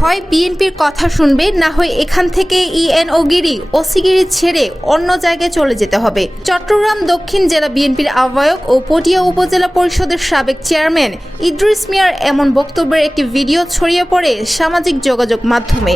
হয় বিএনপির কথা শুনবে, না হয় এখান থেকে ইএনও গিরি ওসিগিরি ছেড়ে অন্য জায়গায় চলে যেতে হবে। চট্টগ্রাম দক্ষিণ জেলা বিএনপির আহ্বায়ক ও পটিয়া উপজেলা পরিষদের সাবেক চেয়ারম্যান ইদ্রিস মিয়ার এমন বক্তব্যের একটি ভিডিও ছড়িয়ে পড়ে সামাজিক যোগাযোগ মাধ্যমে।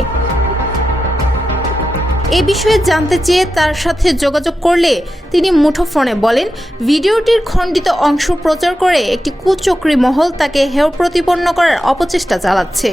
এ বিষয়ে জানতে চেয়ে তার সাথে যোগাযোগ করলে তিনি মুঠোফোনে বলেন, ভিডিওটির খণ্ডিত অংশ প্রচার করে একটি কুচক্রী মহল তাকে হেয় প্রতিপন্ন করার অপচেষ্টা চালাচ্ছে।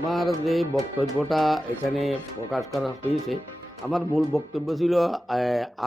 আমার যে বক্তব্যটা এখানে প্রকাশ করা হয়েছে, আমার মূল বক্তব্য ছিল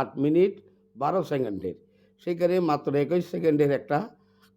আট মিনিট, বারো সেকেন্ডের। সেখানে মাত্র একুশ সেকেন্ডের একটা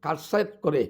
কাটসাইট করে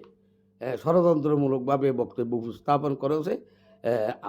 ষড়যন্ত্রমূলকভাবে বক্তব্য উপস্থাপন করেছে।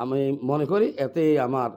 আমি মনে করি এতে আমার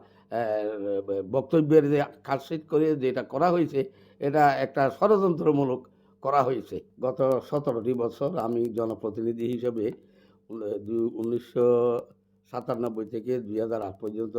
বক্তব্যের যে কাটসাইট করে যেটা করা হয়েছে, এটা একটা ষড়যন্ত্রমূলক করা হয়েছে। গত সতেরোটি বছর আমি জনপ্রতিনিধি হিসেবে উনিশশো সাতানব্বই থেকে দুই হাজার আট পর্যন্ত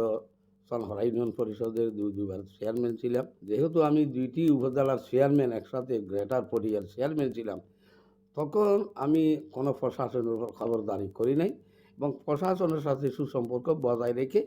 সনহরা ইউনিয়ন পরিষদের দুই দুইবার চেয়ারম্যান ছিলাম। যেহেতু আমি দুইটি উপজেলার চেয়ারম্যান একসাথে গ্রেটার পটিয়ার চেয়ারম্যান ছিলাম, তখন আমি কোনো প্রশাসনের উপর খবরদারি করি নাই এবং প্রশাসনের সাথে সুসম্পর্ক বজায় রেখে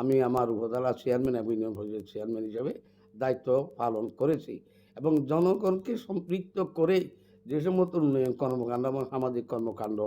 আমি আমার উপজেলার চেয়ারম্যান এবং ইউনিয়ন পরিষদের চেয়ারম্যান হিসেবে দায়িত্ব পালন করেছি এবং জনগণকে সম্পৃক্ত করে যে সমস্ত উন্নয়ন কর্মকাণ্ড এবং সামাজিক কর্মকাণ্ড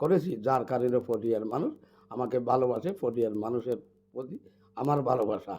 করেছি, যার কারণে ফটিয়ার মানুষ আমাকে ভালোবাসে ফটিয়ার মানুষের প্রতি আমার ভালোবাসা।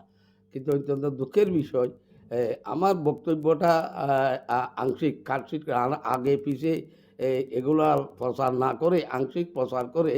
কিন্তু অত্যন্ত দুঃখের বিষয় আমার বক্তব্যটা আংশিক কার্ষিক আগে পিছে এগুলা প্রচার না করে, আংশিক প্রচার করে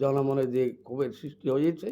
জনমনে যে ক্ষোভের সৃষ্টি হয়েছে,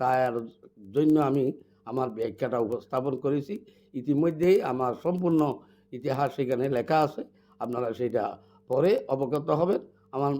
তার জন্য আমি আমার ব্যাখ্যাটা উপস্থাপন করেছি। ইতিমধ্যেই আমার সম্পূর্ণ ইতিহাস সেখানে লেখা আছে, আপনারা সেটা পরে অবগত হবেন। আমার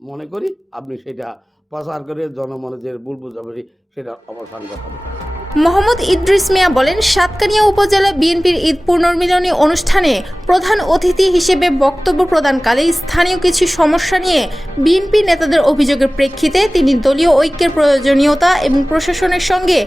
মনে করি আপনি সেটা প্রচার করে জনমনে যে ভুল বুঝাবুঝি সেটার অবসান ঘটাবেন মোহাম্মদ ইদ্রিস মিয়া বলেন, সাতকানিয়া উপজেলা বিএনপির ঈদ পুনর্মিলনী অনুষ্ঠানে প্রধান অতিথি হিসেবে বক্তব্য প্রদানকালে স্থানীয় কিছু সমস্যা নিয়ে বিএনপি নেতাদের অভিযোগের প্রেক্ষিতে তিনি দলীয় ঐক্যের প্রয়োজনীয়তা এবং প্রশাসনের সঙ্গে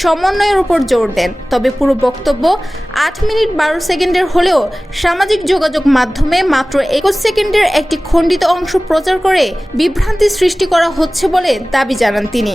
সমন্বয়ের উপর জোর দেন। তবে পুরো বক্তব্য আট মিনিট বারো সেকেন্ডের হলেও সামাজিক যোগাযোগ মাধ্যমে মাত্র একুশ সেকেন্ডের একটি খণ্ডিত অংশ প্রচার করে বিভ্রান্তি সৃষ্টি করা হচ্ছে বলে দাবি জানান তিনি।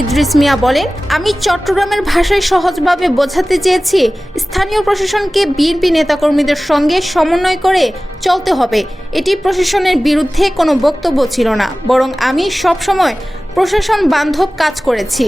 ইদ্রিস মিয়া বলেন, আমি চট্টগ্রামের ভাষায় সহজভাবে বোঝাতে চেয়েছি। স্থানীয় প্রশাসনকে বিএনপি নেতাকর্মীদের সঙ্গে সমন্বয় করে চলতে হবে। এটি প্রশাসনের বিরুদ্ধে কোনো বক্তব্য ছিল না। বরং আমি সবসময় প্রশাসন বান্ধব কাজ করেছি।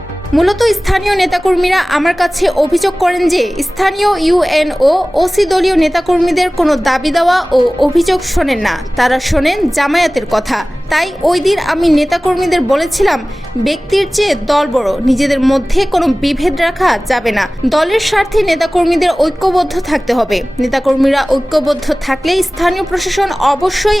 মূলত স্থানীয় নেতাকর্মীরা আমার কাছে অভিযোগ করেন যে, স্থানীয় ইউএনও ওসি দলীয় নেতাকর্মীদের কোনো দাবি দেওয়া ও অভিযোগ শোনেন না। তারা শোনেন জামায়াতের কথা। তাই ওই দিন আমি নেতাকর্মীদের বলেছিলাম, ব্যক্তির চেয়ে দল বড়, নিজেদের মধ্যে কোনো বিভেদ রাখা যাবে না। দলের স্বার্থে নেতাকর্মীদের ঐক্যবদ্ধ থাকতে হবে। নেতাকর্মীরা ঐক্যবদ্ধ থাকলে স্থানীয় প্রশাসন অবশ্যই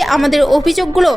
আমাদের অভিযোগগুলো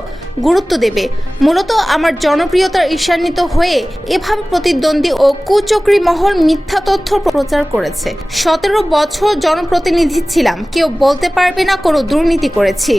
গুরুত্ব দেবে। মূলত আমার জনপ্রিয়তার ঈর্ষান্বিত হয়ে এভাবে প্রতিদ্বন্দ্বী ও কুচক্রী মহল মিথ্যা তথ্য প্রচার করেছে। সতেরো বছর জনপ্রতিনিধি ছিলাম। কেউ বলতে পারবে না, কোনো দুর্নীতি করেছি।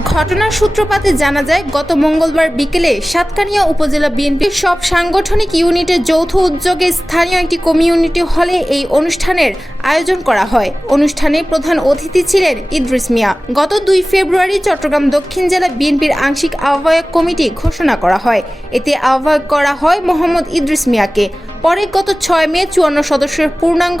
ঘটনার সূত্রপাতে জানা যায়, গত মঙ্গলবার বিকেলে সাতকানিয়া উপজেলা বিএনপির সব সাংগঠনিক ইউনিটের যৌথ উদ্যোগে স্থানীয় একটি কমিউনিটি হলে এই অনুষ্ঠানের আয়োজন করা হয়। অনুষ্ঠানে প্রধান অতিথি ছিলেন ইদ্রিস মিয়া। গত দুই ফেব্রুয়ারি চট্টগ্রাম দক্ষিণ জেলা বিএনপির আংশিক আহ্বায়ক কমিটি ঘোষণা করা হয়। এতে আহ্বায়ক করা হয় মোহাম্মদ ইদ্রিস মিয়াকে। পরে গত ছয় মে চুয়ান্ন সদস্যের পূর্ণাঙ্গ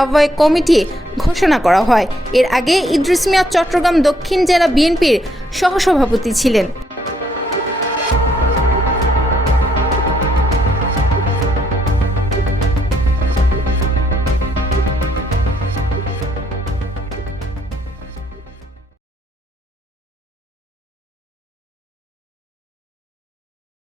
আহ্বায়ক কমিটি ঘোষণা করা হয়। এর আগে ইদ্রিস মিয়া চট্টগ্রাম দক্ষিণ জেলা বিএনপির সহসভাপতি ছিলেন।